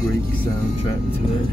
Greek soundtrack to it.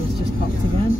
It's just popped again.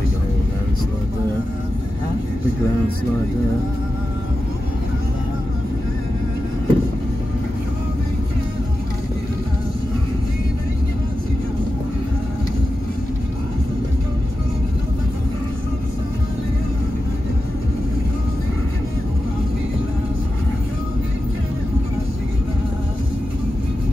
Big round slide there. Huh? Big landslide there.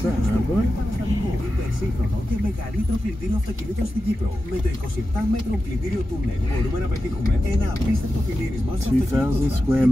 Κοίταξε να δω. Και μεγαλύτερο πλυντήριο αυτοκινήτων στην Κύπρο. Με το 27 μέτρο πλυντήριο τούνελ μπορούμε να πετύχουμε ένα απίστευτο φιλίρισμα στο αυτοκίνητο.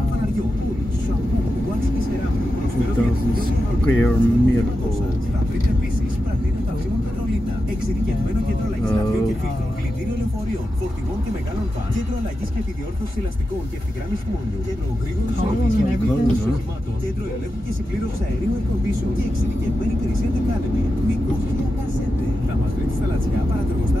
λεωφορείων, φορτηγών και μεγάλων φαν, κέντρο αλλαγής και επιδιόρθωσης ελαστικών και επιγράμμιση χμονιού, κέντρο γρήγορη συνεργασία των οχημάτων, κέντρο ελέγχου και συμπλήρωση αερίου εκπομπήσεων και εξειδικευμένη υπηρεσία δεκάλεπη. Μήκο και απάσετε. Θα μα βρει στα λατσιά παρατηρωστά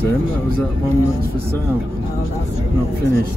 Sim, that was that one that's for sale. Oh, that's Not finished.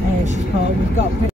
Hey, she's called. We've got.